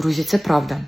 Друзі, це правда.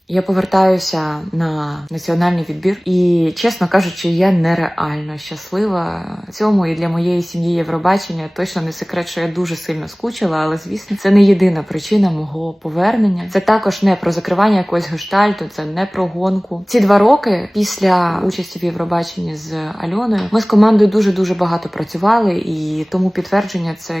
Я повертаюся на національний відбір, і чесно кажучи, я нереально щаслива цьому. І для моєї сім'ї Євробачення точно не секрет, що я дуже сильно скучила, але звісно, це не єдина причина мого повернення. Це також не про закривання якогось гештальту, це не про гонку. Ці два роки після участі в Євробаченні з Альоною ми з командою дуже дуже багато працювали, і тому підтвердження це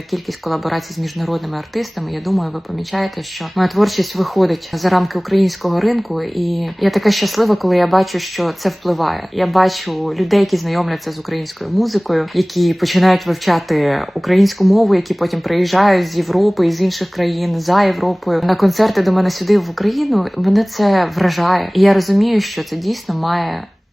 кількість колаборацій з міжнародними артистами. Я думаю, ви помічаєте, що моя творчість виходить за рамки українського ринку, і я така щаслива, коли я бачу, що це впливає. Я бачу людей, які знайомляться з українською музикою, які починають вивчати українську мову, які потім приїжджають з Європи і з інших країн за Європою на концерти до мене сюди в Україну. Мене це вражає, і я розумію, що це дійсно має.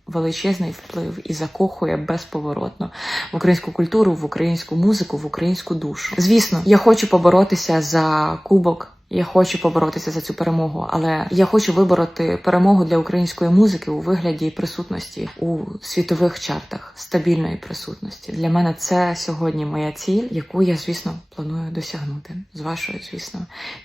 Величезний вплив і закохує безповоротно в українську культуру, в українську музику, в українську душу. Звісно, я хочу поборотися за кубок. Я хочу поборотися за цю перемогу, але я хочу вибороти перемогу для української музики у вигляді присутності у світових чартах, стабільної присутності. Для мене це сьогодні моя ціль, яку я, звісно, планую досягнути з вашою, звісно,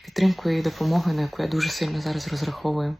підтримкою і допомогою, на яку я дуже сильно зараз розраховую.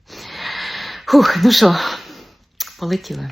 Хух, ну що, полетіли.